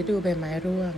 ฤดูใบไม้ร่วง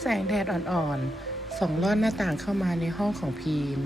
แสงแดดอ่อนๆส่องลอดหน้าต่างเข้ามาในห้องของพีม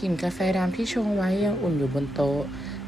กลิ่นกาแฟดำที่ชงไว้ยังอุ่นอยู่บนโต๊ะ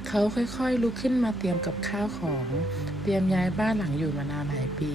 เขาค่อยๆลุกขึ้นมาเตรียมกับข้าวของ เตรียมย้ายบ้านหลังอยู่มานานหลายปี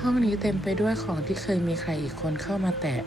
ห้องนี้เต็มไปด้วยของที่เคยมีใครอีกคนเข้ามาแตะ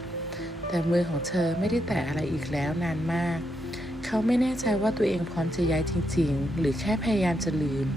แต่มือของเธอไม่ได้แตะอะไรอีกแล้วนานมาก เขาไม่แน่ใจว่าตัวเองพร้อมจะย้ายจริง ๆ หรือแค่พยายามจะลืม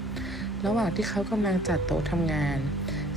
ระหว่างที่เขากำลังจัดโต๊ะทำงาน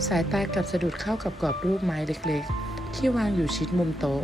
สายตากลับสะดุดเข้ากับกรอบรูปไม้เล็กๆ ที่วางอยู่ชิดมุมโต๊ะ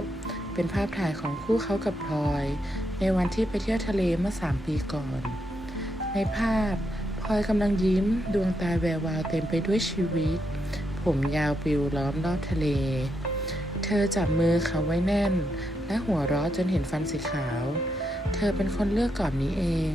เป็นภาพถ่ายของคู่เขากับพลอย ในวันที่ไปเที่ยวทะเลเมื่อสามปีก่อน ในภาพพลอยกำลังยิ้มดวงตาแวววาวเต็มไปด้วยชีวิต ผมยาวปลิวล้อมรอบทะเล เธอจับมือเขาไว้แน่น และหัวเราะจนเห็นฟันสีขาว เธอเป็นคนเลือกกรอบนี้เอง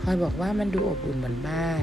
พลอยบอกว่ามันดูอบอุ่นเหมือนบ้าน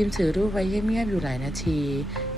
พิมพ์ถือรูปไว้เงียบๆอยู่หลายนาที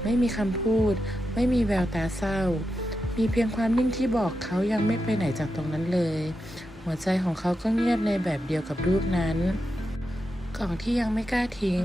ไม่มีคำพูด ไม่มีแววตาเศร้า มีเพียงความนิ่งที่บอกเขายังไม่ไปไหนจากตรงนั้นเลย หัวใจของเขาก็เงียบในแบบเดียวกับรูปนั้น กล่องที่ยังไม่กล้าทิ้ง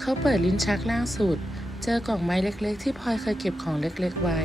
เขาเปิดลิ้นชักล่างสุด เจอกล่องไม้เล็กๆ ที่พลอยเคยเก็บของเล็กๆไว้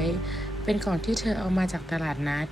เป็นกล่องที่เธอเอามาจากตลาดนัด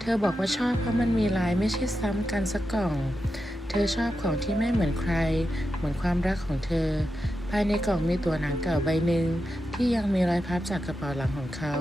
เธอบอกว่าชอบเพราะมันมีลายไม่ใช่ซ้ำกันสักกล่อง ธอชอบของที่ไม่เหมือนใคร เหมือนความรักของเธอ ภายในกล่องมีตัวหนังเก่าใบหนึ่งที่ยังมีรอยพับจากกระเป๋าหลังของเขา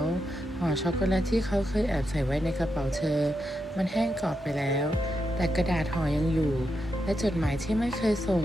ห่อช็อกโกแลตที่เขาเคยแอบใส่ไว้ในกระเป๋าเธอ มันแห้งกรอบไปแล้ว แต่กระดาษห่อยังอยู่ และจดหมายที่ไม่เคยส่ง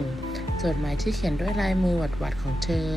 จดหมายที่เขียนด้วยลายมือหวัดๆของเธอ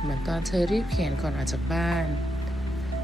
เหมือนตอนเธอรีบเขียนก่อนออกจากบ้าน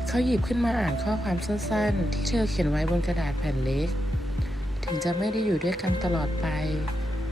เขาหยิบขึ้นมาอ่านข้อความสั้นๆ ที่เธอเขียนไว้บนกระดาษแผ่นเล็ก ถึงจะไม่ได้อยู่ด้วยกันตลอดไป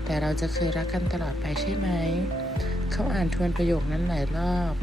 แต่เราจะเคยรักกันตลอดไปใช่ไหม เขาอ่านทวนประโยคนั้นหลายรอบ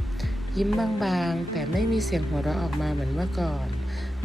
ยิ้มบางๆ แต่ไม่มีเสียงหัวเราะออกมาเหมือนเมื่อก่อน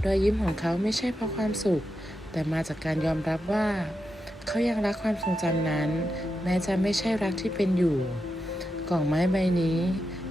รอยยิ้มของเขาไม่ใช่เพราะความสุข แต่มาจากการยอมรับว่า เขายังรักความทรงจำนั้น แม้จะไม่ใช่รักที่เป็นอยู่ กล่องไม้ใบนี้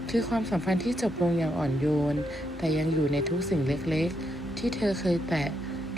คือความสัมพันธ์ที่จบลงอย่างอ่อนโยน แต่ยังอยู่ในทุกสิ่งเล็กๆ ที่เธอเคยแตะ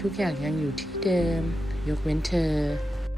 ทุกอย่างยังอยู่ที่เดิม ยกเว้นเธอ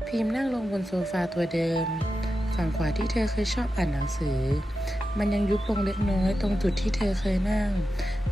พิมพ์นั่งลงบนโซฟาตัวเดิม ฝั่งขวาที่เธอเคยชอบอ่านหนังสือ มันยังยุบลงเล็กน้อยตรงจุดที่เธอเคยนั่ง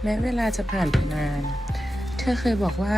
แม้เวลาจะผ่านไปนาน เธอเคยบอกว่า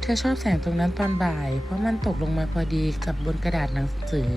เธอชอบแสงตรงนั้นตอนบ่าย เพราะมันตกลงมาพอดีกับบนกระดาษหนังสือ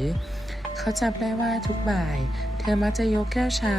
เขาจำได้ว่าทุกบ่าย เธอมักจะยกแก้วชา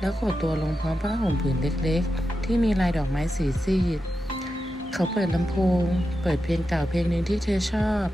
แล้วกดตัวลงพร้อมผ้าห่มผืนเล็กๆ ที่มีลายดอกไม้สีซีด เขาเปิดลำโพง เปิดเพลงเก่าเพลงหนึ่งที่เธอชอบ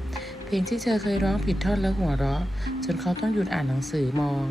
เพลงที่เธอเคยร้องผิดท่อนแล้วหัวเราะ จนเขาต้องหยุดอ่านหนังสือมอง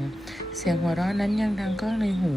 เสียงหัวเราะนั้นยังดังก้องในหู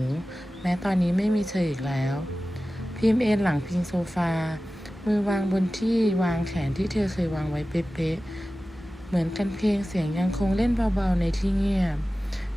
แม้ตอนนี้ไม่มีเธออีกแล้ว พิมเอนหลังพิงโซฟา มือวางบนที่วางแขนที่เธอเคยวางไว้เป๊ะๆ เหมือนกันเพลงเสียงยังคงเล่นเบาๆในที่เงียบ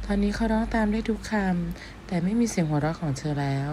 ตอนนี้เขาร้องตามได้ทุกคำแต่ไม่มีเสียงหัวเราะของเธอแล้ว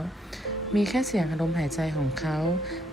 มีแค่เสียงอารมหายใจของเขา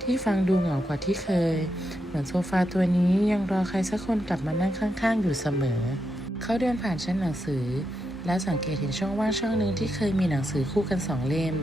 ที่ฟังดูเหงากว่าที่เคย เหมือนโซฟาตัวนี้ยังรอใครสักคนกลับมานั่งข้างๆ อยู่เสมอ เขาเดินผ่านชั้นหนังสือ แล้วสังเกตเห็นช่องว่างช่องหนึ่งที่เคยมีหนังสือคู่กันสองเล่ม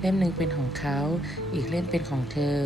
เล่มหนึ่งเป็นของเขา อีกเล่มเป็นของเธอ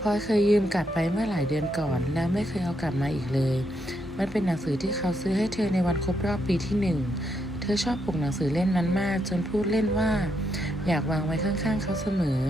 พลอยเคยยืมกลับไปเมื่อหลายเดือนก่อน แล้วไม่เคยเอากลับมาอีกเลย มันเป็นหนังสือที่เขาซื้อให้เธอในวันครบรอบปีที่หนึ่ง เธอชอบปกหนังสือเล่มนั้นมาก จนพูดเล่นว่า อยากวางไว้ข้างๆเขาเสมอ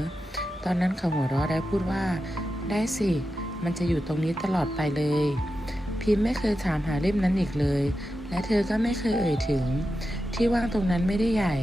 ตอนนั้นเขาหัวเราะและพูดว่า ได้สิ มันจะอยู่ตรงนี้ตลอดไปเลย พิมพ์ไม่เคยถามหาเล่มนั้นอีกเลย และเธอก็ไม่เคยเอ่ยถึง ที่ว่างตรงนั้นไม่ได้ใหญ่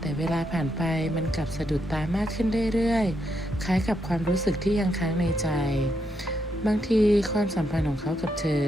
แต่เวลาผ่านไปมันกลับสะดุดตามากขึ้นเรื่อยๆ คล้ายกับความรู้สึกที่ยังค้างในใจบางทีความสัมพันธ์ของเขากับเธอ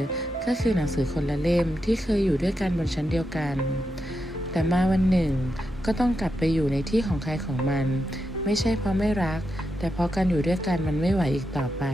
ก็คือหนังสือคนละเล่มที่เคยอยู่ด้วยกันบนชั้นเดียวกัน แต่มาวันหนึ่งก็ต้องกลับไปอยู่ในที่ของใครของมัน ไม่ใช่เพราะไม่รัก แต่เพราะการอยู่ด้วยกันมันไม่ไหวอีกต่อไป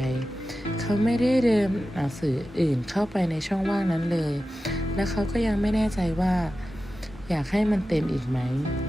เขาไม่ได้เดิมหนังสืออื่นเข้าไปในช่องว่างนั้นเลย และเขาก็ยังไม่แน่ใจว่า อยากให้มันเต็มอีกไหม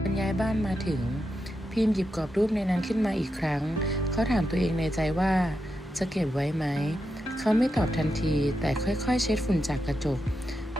บรรยายบ้านมาถึง พิมพ์หยิบกรอบรูปในนั้นขึ้นมาอีกครั้ง เขาถามตัวเองในใจว่าจะเก็บไว้ไหม เขาไม่ตอบทันทีแต่ค่อยๆ เช็ดฝุ่นจากกระจก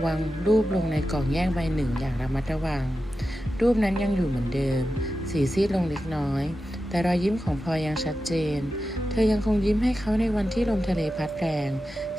วางรูปลงในกล่องแยกใบหนึ่งอย่างระมัดระวัง รูปนั้นยังอยู่เหมือนเดิม สีซีดลงเล็กน้อย แต่รอยยิ้มของพลอยยังชัดเจน เธอยังคงยิ้มให้เขาในวันที่ลมทะเลพัดแรง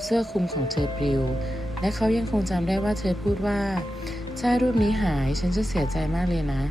เสื้อคลุมของเธอปลิว และเขายังคงจำได้ว่าเธอพูดว่าถ้ารูปนี้หายฉันจะเสียใจมากเลยนะ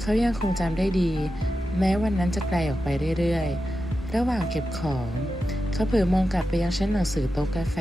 เขายังคงจำได้ดี แม้วันนั้นจะไกลออกไปเรื่อยๆ ระหว่างเก็บของ เขาเผลอมองกลับไปยังชั้นหนังสือโต๊ะกาแฟ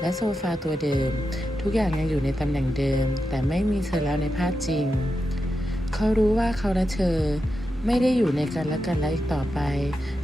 และโซฟาตัวเดิม ทุกอย่างยังอยู่ในตำแหน่งเดิม แต่ไม่มีเธอแล้วในภาพจริง เขารู้ว่าเขาและเธอไม่ได้อยู่ในกันและกันแล้วอีกต่อไป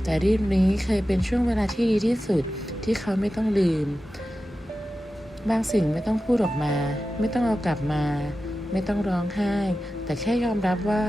แต่รีบนี้เคยเป็นช่วงเวลาที่ดีที่สุดที่เขาไม่ต้องลืม บางสิ่งไม่ต้องพูดออกมา ไม่ต้องเอากลับมา ไม่ต้องร้องไห้ แต่แค่ยอมรับว่า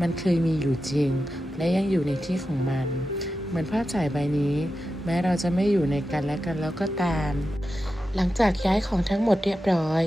มันเคยมีอยู่จริง และยังอยู่ในที่ของมัน เหมือนภาพถ่ายใบนี้ แม้เราจะไม่อยู่ในกันและกันแล้วก็ตาม หลังจากย้ายของทั้งหมดเรียบร้อย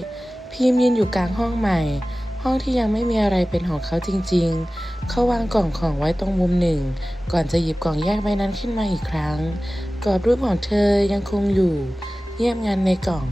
พีมยืนอยู่กลางห้องใหม่ ห้องที่ยังไม่มีอะไรเป็นของเขาจริงๆ เขาวางกล่องของไว้ตรงมุมหนึ่ง ก่อนจะหยิบกล่องแยกใบนั้นขึ้นมาอีกครั้ง กรอบรูปของเธอยังคงอยู่ เงียบงันในกล่อง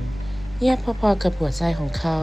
เงียบพอๆกับหัวใจของเขา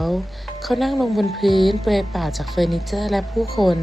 เขานั่งลงบนพื้นเปลือยเปล่าจากเฟอร์นิเจอร์และผู้คน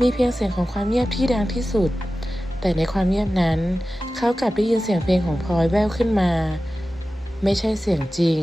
มีเพียงเสียงของความเงียบที่ดังที่สุด แต่ในความเงียบนั้น เขากลับได้ยินเสียงเพลงของพลอยแว่วขึ้นมา ไม่ใช่เสียงจริง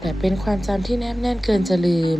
แต่เป็นความจำที่แนบแน่นเกินจะลืม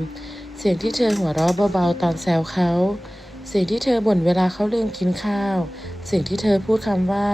เสียงที่เธอหัวเราะเบาๆตอนแซวเขาเสียงที่เธอบ่นเวลาเขาลืมกินข้าว เสียงที่เธอพูดคำว่า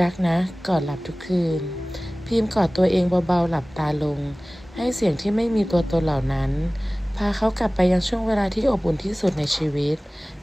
รักนะก่อนหลับทุกคืน พิมพ์กอดตัวเองเบาๆหลับตาลง ให้เสียงที่ไม่มีตัวตนเหล่านั้น พาเขากลับไปยังช่วงเวลาที่อบอุ่นที่สุดในชีวิต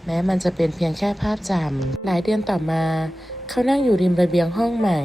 แม้มันจะเป็นเพียงแค่ภาพจำหลายเดือนต่อมา เขานั่งอยู่ริมระเบียงห้องใหม่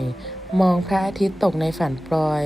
มองพระอาทิตย์ตกในฝันโปรย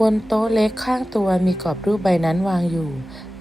บนโต๊ะเล็กข้างตัวมีกรอบรูปใบนั้นวางอยู่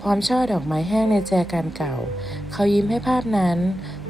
พร้อมช่อดอกไม้แห้งในแจกันเก่า เขายิ้มให้ภาพนั้น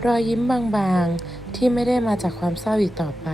รอยยิ้มบางๆ ที่ไม่ได้มาจากความเศร้าอีกต่อไป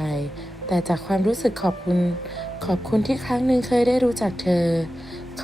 แต่จากความรู้สึกขอบคุณ ขอบคุณที่ครั้งหนึ่งเคยได้รู้จักเธอ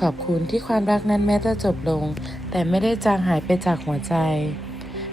ขอบคุณที่ความรักนั้นแม้จะจบลง แต่ไม่ได้จางหายไปจากหัวใจ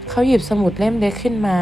เขาหยิบสมุดเล่มเล็กขึ้นมา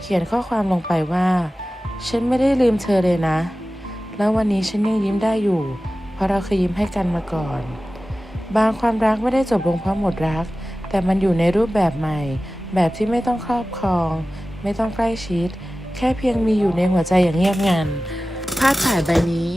เขียนข้อความลงไปว่า ฉันไม่ได้ลืมเธอเลยนะ แล้ววันนี้ฉันยังยิ้มได้อยู่ เพราะเราเคยยิ้มให้กันมาก่อน บางความรักไม่ได้จบลงเพราะหมดรัก แต่มันอยู่ในรูปแบบใหม่ แบบที่ไม่ต้องครอบครอง ไม่ต้องใกล้ชิด แค่เพียงมีอยู่ในหัวใจอย่างเงียบงันภาพถ่ายใบนี้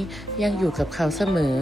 ยังอยู่กับเขาเสมอ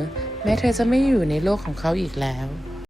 แม้เธอจะไม่อยู่ในโลกของเขาอีกแล้ว